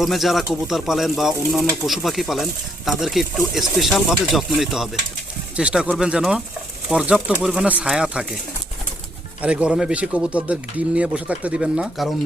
গরমে যারা কবুতর পালেন বা অন্যান্য পশু পাখি পালেন, তাদেরকে একটু স্পেশালভাবে যত্ন নিতে হবে। চেষ্টা করবেন যেন পর্যাপ্ত পরিমাণে ছায়া থাকে। আর এই গরমে বেশি কবুতরদের ডিম নিয়ে বসে থাকতে দিবেন না, কারণ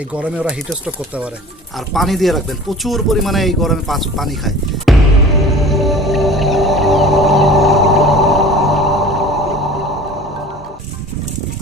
এই গরমে ওরা হিট স্ট্রোক করতে পারে। আর পানি দিয়ে রাখবেন। প্রচুর পরিমাণে এই গরমে পানি খায়।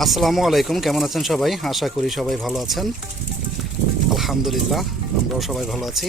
আসসালামু আলাইকুম, কেমন আছেন সবাই? আশা করি সবাই ভালো আছেন। আলহামদুলিল্লাহ। আমরাও সবাই ভালো আছি।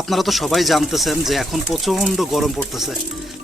আপনারা তো সবাই জানতেছেন যে এখন প্রচণ্ড গরম পড়তেছে।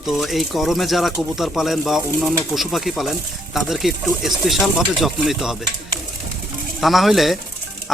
তো এই গরমে যারা কবুতর পালেন বা অন্যান্য পশু পাখি পালেন, তাদেরকে একটু স্পেশালভাবে যত্ন নিতে হবে। তা না হইলে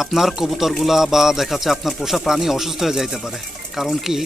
আপনার কবুতরগুলা বা দেখা যাচ্ছে আপনার পোষা প্রাণী অসুস্থ হয়ে যাইতে পারে। কারণ কি?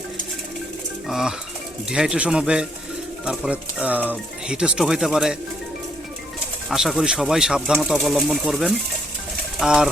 ডিহাইড্রেশন হবে, তারপরে হিট স্ট্রোক হইতে পারে। আশা করি সবাই সাবধানতা অবলম্বন করবেন। আর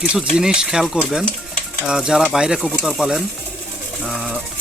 কিছু জিনিস খেয়াল করবেন যারা বাইরে কবুতর পালেন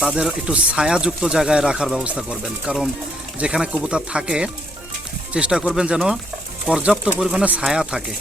তাদের একটু ছায়াযুক্ত জায়গায় রাখার ব্যবস্থা করবেন। কারণ যেখানে কবুতর থাকে, চেষ্টা করবেন যেন পর্যাপ্ত পরিমাণে ছায়া থাকে।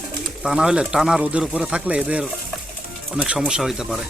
তা না হলে টানা রোদের উপরে থাকলে এদের অনেক সমস্যা হইতে পারে।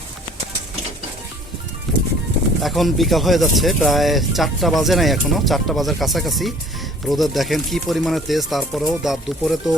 এখন বিকাল হয়ে যাচ্ছে, প্রায় চারটা বাজে নাই এখনও চারটা বাজার কাছাকাছি। রোদের দেখেন কি পরিমাণে তেজ, তারপরেও দুপুরে তো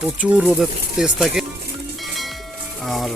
প্রচুর রোদের তেজ থাকে। আর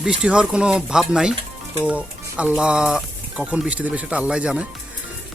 বৃষ্টি হওয়ার কোনো ভাব নাই। তো আল্লাহ কখন বৃষ্টি দেবে সেটা আল্লাহ জানে।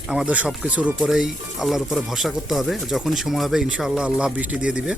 আমাদের সব কিছুর উপরেই আল্লাহর উপরে ভরসা করতে হবে। যখনই সময় হবে, ইনশাআল্লাহ আল্লাহ বৃষ্টি দিয়ে দিবে।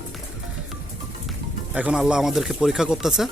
এখন আল্লাহ আমাদেরকে পরীক্ষা করতেছে।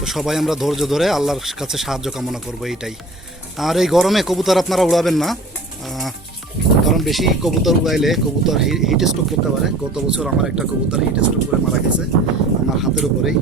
তো সবাই আমরা ধৈর্য ধরে আল্লাহর কাছে সাহায্য কামনা করব এইটাই। আর এই গরমে কবুতর আপনারা উড়াবেন না। কারণ বেশি কবুতর উড়াইলে কবুতর হিট স্ট্রোক করতে পারে। গত বছর আমার একটা কবুতর হিট স্ট্রোক করে মারা গেছে, আমার হাতের উপরেই।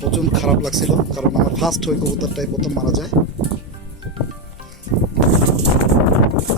প্রচুর খারাপ লাগছিল, কারণ আমার ফার্স্ট ওই কবুতরটাই প্রথম মারা যায়।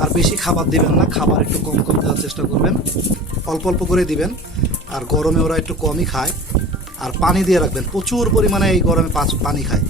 আর বেশি খাবার দিবেন না, খাবার একটু কম কম দেওয়ার চেষ্টা করবেন। অল্প অল্প করে দিবেন, আর গরমে ওরা একটু কমই খায়। আর পানি দিয়ে রাখবেন, প্রচুর পরিমাণে এই গরমে পানি খায়।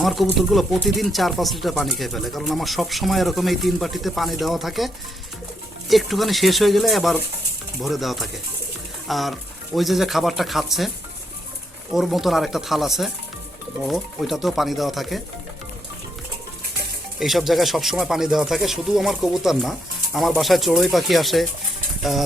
আমার কবুতরগুলো প্রতিদিন চার, পাঁচ লিটার পানি খেয়ে ফেলে, কারণ আমার সব সময় এরকম এই তিন বাটিতে পানি দেওয়া থাকে। একটুখানি শেষ হয়ে গেলে আবার ভরে দেওয়া থাকে। আর ওই যে যে খাবারটা খাচ্ছে, ওর মতন আরেকটা থাল আছে, বড়, ওইটাতেও পানি দেওয়া থাকে। এইসব জায়গায় সবসময় পানি দেওয়া থাকে। শুধু আমার কবুতর না, আমার বাসায় চড়ুই পাখি আসে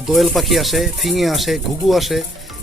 দোয়েল পাখি আসে, ফিঙে আসে, ঘুঘু আসে,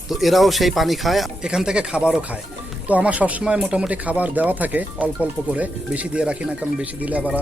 তো এরাও সেই পানি খায়, এখান থেকে খাবারও খায়। তো আমার সবসময় মোটামুটি খাবার দেওয়া থাকে, অল্প অল্প করে। বেশি দিয়ে রাখি না, কারণ বেশি দিলে আবার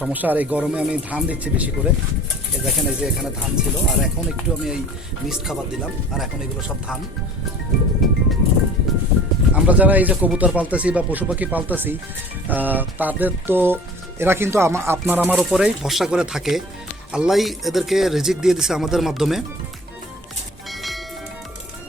সমস্যা। আর এই গরমে আমি ধান দিচ্ছি বেশি করে। এই দেখেন, এই যে এখানে ধান ছিল। আর এখন একটু আমি এই মিক্সড খাবার দিলাম। আর এখন এগুলো সব ধান। আমরা যারা এই যে কবুতর পালতেছি বা পশু পাখি পালতেছি তাদের তো, এরা কিন্তু আপনার আমার উপরেই ভরসা করে থাকে। আল্লাহ এদেরকে রিজিক দিয়ে দিছে আমাদের মাধ্যমে।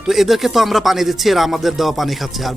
তো এদেরকে তো আমরা পানি দিচ্ছি, এরা আমাদের দেওয়া পানি খাচ্ছে। আর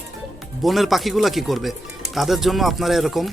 বনের পাখিগুলা কি করবে? তাদের জন্য আপনারা এরকম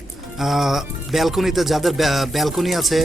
ব্যালকনিতে যাদের ব্যালকনি আছে,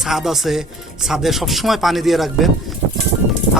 ছাদ আছে, ছাদে সবসময় পানি দিয়ে রাখবেন।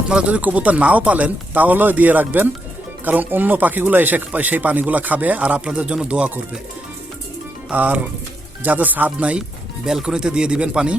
আপনারা যদি কবুতর নাও পালেন, তাহলেও দিয়ে রাখবেন, কারণ অন্য পাখিগুলো এসে সেই পানিগুলো খাবে আর আপনাদের জন্য দোয়া করবে। আর যাদের ছাদ নাই, ব্যালকনিতে দিয়ে দিবেন পানি।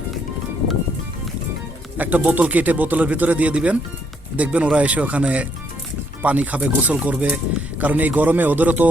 একটা বোতল কেটে বোতলের ভিতরে দিয়ে দিবেন। দেখবেন ওরা এসে ওখানে পানি খাবে, গোসল করবে। কারণ এই গরমে ওদেরও তো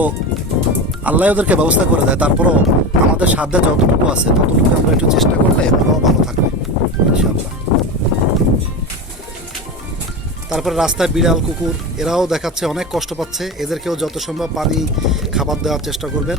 আল্লাহ ওদেরকে ব্যবস্থা করে দেয়। তারপরও আমাদের সাধ্যে যতটুকু আছে, ততটুকু আমরা একটু চেষ্টা করলে ওরাও ভালো থাকবে তারপরে রাস্তায় বিড়াল, কুকুর, এরাও দেখাচ্ছে, অনেক কষ্ট পাচ্ছে। এদেরকেও যত সম্ভব পানি, খাবার দেওয়ার চেষ্টা করবেন।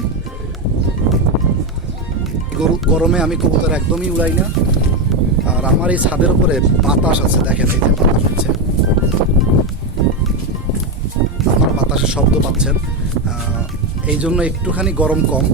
গরু, গরমে আমি কবুতর একদমই উড়াই না। আর আমার এই ছাদের উপরে বাতাস আছে, দেখেন এই যে বাতাস হচ্ছে। শব্দ পাচ্ছেন। এই জন্য একটুখানি গরম কম।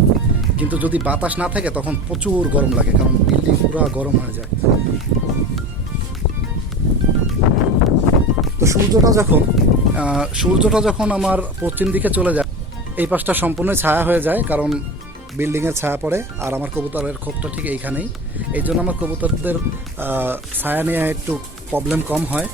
কিন্তু যদি বাতাস না থাকে, তখন প্রচুর গরম লাগে, কারণ বিল্ডিং পুরো গরম হয়ে যায়। তো সূর্যটা যখন সূর্যটা যখন আমার পশ্চিম দিকে চলে যায়, এই পাশটা সম্পূর্ণ ছায়া হয়ে যায়, কারণ বিল্ডিংয়ের ছায়া পড়ে, আর আমার কবুতরের খোপটা ঠিক এইখানেই। এই জন্য আমার কবুতরদের ছায়া নিয়ে একটু প্রবলেম কম হয়,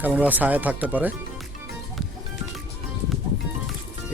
কারণ ওরা ছায়া থাকতে পারে।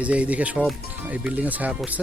এই যে এইদিকে সব এই বিল্ডিংয়ে ছায়া পড়ছে।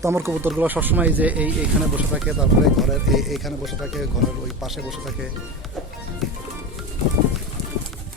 তো আমার কবুতরগুলো সবসময় যে এই এইখানে বসে থাকে, তারপরে ঘরের এই এইখানে বসে থাকে, ঘরের ওই পাশে বসে থাকে।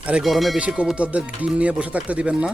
আর গরমে বেশি কবুতরদের ডিম নিয়ে বসে থাকতে দিবেন না,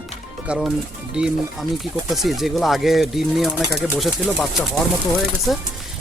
কারণ ডিম আমি কি করতেছি, যেগুলো আগে ডিম নিয়ে অনেক আগে বসেছিল, বাচ্চা হওয়ার মতো হয়ে গেছে,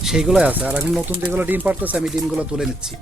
সেইগুলোই আছে। আর এখন নতুন যেগুলো ডিম পারতেছে আমি ডিমগুলো তুলে নিচ্ছি।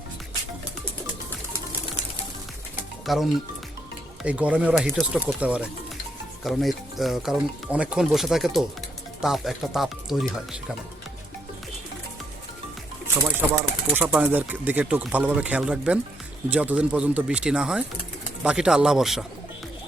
কারণ এই গরমে ওরা হিট স্ট্রোক করতে পারে। কারণ এই কারণ অনেকক্ষণ বসে থাকে তো, তাপ, একটা তাপ তৈরি হয় সেখানে। সবাই সবার পোষা প্রাণীদের দিকে একটু ভালোভাবে খেয়াল রাখবেন, যতদিন পর্যন্ত বৃষ্টি না হয়, বাকিটা আল্লাহ বর্ষা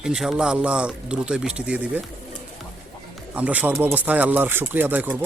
ইনশাআল্লাহ আল্লাহ দ্রুতই বৃষ্টি দিয়ে দিবে। আমরা সর্ব অবস্থায় আল্লাহর শুক্রিয়া আদায় করব।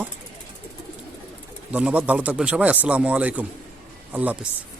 ধন্যবাদ, ভালো থাকবেন সবাই, আসসালামু আলাইকুম। আল্লাহ হাফিজ।